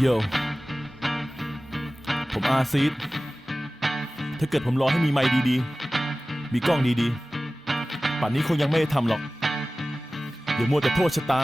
โยผมอาซีดถ้าเกิดผมรอให้มีไมค์ดีๆ มีกล้องดีๆ ป่านนี้คงยังไม่ได้ทำหรอก อย่ามัวแต่โทษชะตา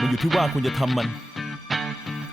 มันอยู่ที่ว่าคุณจะทำมัน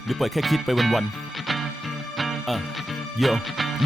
หรือปล่อยแค่คิดไปวันๆอะโย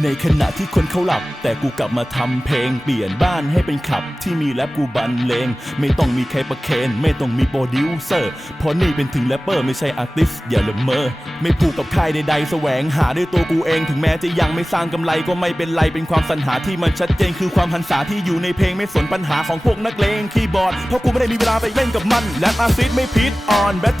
ในขณะที่คนเขาหลับ แต่กูกลับมาทำเพลง เปลี่ยนบ้านให้เป็นขับที่มีแรปกูบันเลง ไม่ต้องมีใครประเคนไม่ต้องมีโปรดิวเซอร์เพราะนี่เป็นถึงแรปเปอร์ไม่ใช่อาร์ติสอย่าละเมอไม่ผูกกับใค่ายใดๆแสวงหาด้วยตัวกูเองถึงแม้จะยังไม่สร้างกำไรก็ไม่เป็นไรเป็นความสรรหาที่มันชัดเจนคือความหันษาที่อยู่ในเพลงไม่สนปัญหาของพวกนักเลงคีย์บอร์ดเพราะกูไม่ได้มีเวลาไปเล่นกับมันแรปอาร์ติสไม่พิดออนแบทเ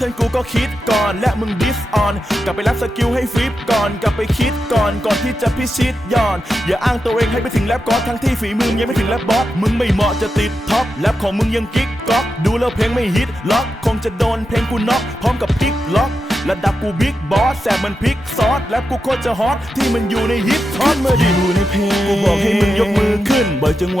ทิลกูก็คิดก่อนและมึงดิสออนกลับไปรับสกิลให้ฟลิปก่อนกลับไปคิดก่อนก่อนที่จะพิชตย่อน อย่าอ้างตัวเองให้ไปถึงแล็บกอดทั้งที่ฝีมือมึงยังไม่ถึงแล็บอสมึงไม่เหมาะจะติดท็อปแล็บของมึงยังกิ๊กก๊อกดูแล้วเพลงไม่ฮิตล็อกคงจะโดนเพลงกูน็อกพร้อมกับพลิกล็อก ระดับกูบิ๊กบอสแสบมันพริกซอสแรปกูโคตรจะฮอตที่มันอยู่ในฮิตฮอตเมื่ออยู่ในเพลงกูบอกให้มึงยกมือขึ้นบ่อยจังหว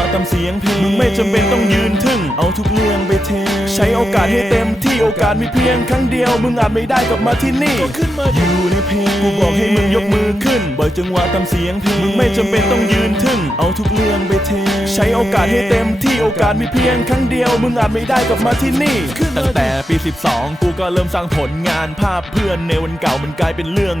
ะตามเสียงเพลงมึงไม่จำเป็นต้องยืนทึ่งเอาทุกเรื่องไปเทใช้โอกาสให้เต็มที่โอกาสมีเพียงครั้งเดียว มึงอาจไม่ได้กลับมาที่นี่ก็ขึ้นมาอยู่ในเพลงกูบอกให้มึงยกมือขึ้นบ่อยจังหวะตามเสียงเพลงมึงไม่จำเป็นต้องยืนทึ่งเอาทุกเรื่องไปเทใช้โอกาสให้เต็มที่ โอกาสมีเพียงครั้งเดียว มึงอาจไม่ได้กลับมาที่นี่ตั้งแต่ปี 12 กูก็เริ่มสร้างผลงานภาพเพื่อนในวันเก่ามันกลายเป็นเรื่อง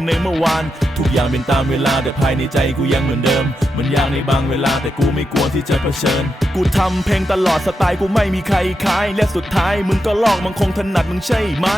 ในเมื่อวาน ทุกอย่างเป็นตามเวลาแต่ภายในใจกูยังเหมือนเดิม มันยากในบางเวลาแต่กูไม่กลัวที่จะเผชิญ กูทำเพลงตลอดสไตล์กูไม่มีใครคล้าย และสุดท้ายมึงก็ลอกมันคงถนัดมึงใช่ไหม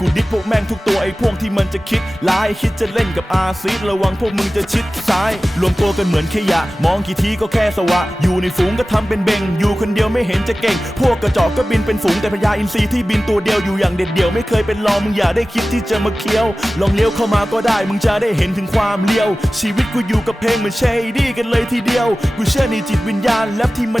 กูดิกพวกแม่งทุกตัวไอ้พวกที่มันจะคิดร้ายคิดจะเล่นกับอาซีดระวังพวกมึงจะชิดซ้าย รวมตัวกันเหมือนขยะ มองกี่ทีก็แค่สวะ อยู่ในฝูงก็ทำเป็นเบงอยู่คนเดียวไม่เห็นจะเก่ง พวกกระจอกก็บินเป็นฝูงแต่พญาอินทรีที่บินตัวเดียวอยู่อย่างเด็ดเดี่ยวไม่เคยเป็นรองมึงอย่าได้คิดที่จะมาเคี้ยว ลองเลี้ยวเข้ามาก็ได้มึงจะได้เห็นถึงความเลี้ยว ชีวิตกูอยู่กับเพลงเหมือนเชดี้กันเลยทีเดียว กูเชื่อในจิตวิญญาณ และที่มั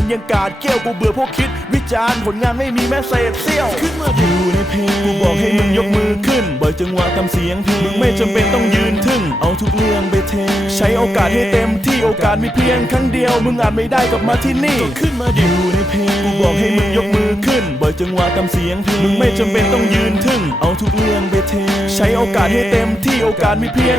นยังกาดเกี้ยวกูเบื่อพวกคิด วิจารณ์ผลงานไม่มีแม้เศษเสี้ยวขึ้นมาอยู่ในเพลงกูบอกให้มึงยกมือขึ้นบ่อยจังหวะตามเสียงเพลงมึงไม่จำเป็นต้องยืนทึ่งเอาทุกเรื่องไปเทใช้โอกาสให้เต็มที่โอกาสมีเพียงครั้งเดียว มึงอาจไม่ได้กลับมาที่นี่ก็ขึ้นมาอยู่ในเพลงกูบอกให้มึงยกมือขึ้น บ่อยจังหวะตามเสียงเพลงมึงไม่จำเป็นต้องยืนทึ่ง เอาทุกเรื่องไปเทใช้โอกาสให้เต็มที่โอกาสมีเพียง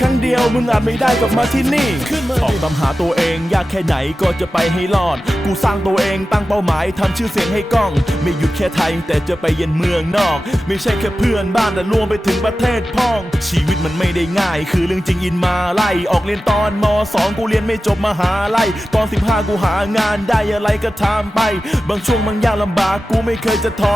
ครั้งเดียว มึงอาจไม่ได้กลับมาที่นี่ขึ้นมาออกตามหาตัวเองยากแค่ไหนก็จะไปให้รอด กูสร้างตัวเองตั้งเป้าหมายทำชื่อเสียงให้ก้อง ไม่หยุดแค่ไทย แต่จะไปเย็นเมืองนอก ไม่ใช่แค่เพื่อนบ้านแต่รวมไปถึงประเทศพ้อง ชีวิตมันไม่ได้ง่าย คือเรื่องจริงอินมาไล่ออกเรียนตอนม 2 กูเรียนไม่จบมหาลัยตอน 15 กูหางานได้อะไรก็ทำไปบางช่วงบางยากลำบากกูไม่เคยจะท้อ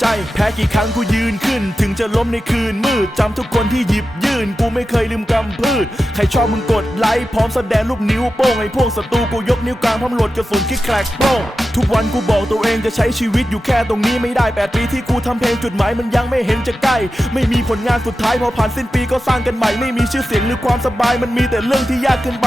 ใจ แพ้กี่ครั้งกูยืนขึ้น ถึงจะล้มในคืนมืดจำทุกคนที่หยิบยื่น กูไม่เคยลืมกำพืช ใครชอบมึงกดไลค์พร้อมแสดงรูปนิ้วโป้งไอ้พวกศัตรูกูยกนิ้วกลางพร้อมหลดกระสุนคิกแคลกโป้งทุกวันกูบอกตัวเองจะใช้ชีวิตอยู่แค่ตรงนี้ไม่ได้8ปีที่กูทำเพลงจุดหมายมันยังไม่เห็นจะใกล้ ไม่มีผลงานสุดท้ายพอผ่านสิ้นปีก็สร้างกันใหม่ไม่มีชื่อเสียงหรือความสบายมันมีแต่เรื่องที่ยากขึ้นไป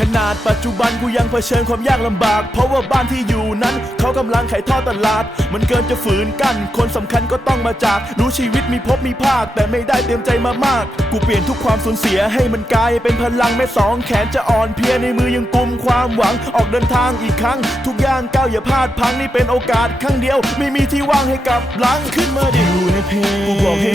ขนาดปัจจุบันกูยังเผชิญความยากลำบาก เพราะว่าบ้านที่อยู่นั้น เขากำลังขายทอดตลาด มันเกินจะฝืนกันคนสำคัญก็ต้องมาจากรู้ชีวิตมีพบมีภาค แต่ไม่ได้เตรียมใจมามาก กูเปลี่ยนทุกความสูญเสียให้มันกลายเป็นพลังแม่สองแขนจะอ่อนเพลียในมือยังกุมความหวังออกเดินทางอีกครั้ง ทุกอย่างก้าวอย่าพลาดพลังนี่เป็นโอกาสครั้งเดียว ไม่มีที่ว่างให้กลับหลังขึ้นมาดิอยู่ในเพลงกูบอกให้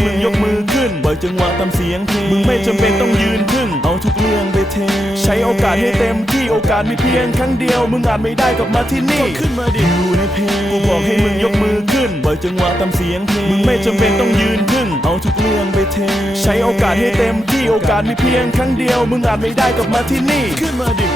มึงยกมือขึ้นบ่อยจังหวะตามเสียงเพลงมึงไม่จำเป็นต้องยืนทึ่งเอาทุกเรื่องไปเทใช้โอกาสให้เต็มที่โอกาสมีเพียงครั้งเดียว มึงอาจไม่ได้กลับมาที่นี่ขึ้นมาดิอยู่ในเพลงกูบอกให้มึงยกมือขึ้นบ่อยจังหวะตามเสียงเพลงมึงไม่จำเป็นต้องยืนทึ่งเอาทุกเรื่องไปเทใช้โอกาสให้เต็มที่โอกาสมีเพียงครั้งเดียว มึงอาจไม่ได้กลับมาที่นี่ขึ้นมาดิ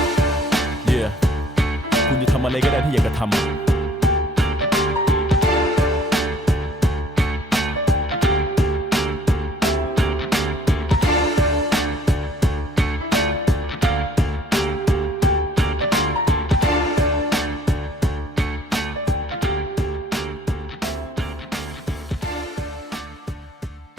Yeah คุณจะทำอะไรก็ได้ที่อยากจะทำ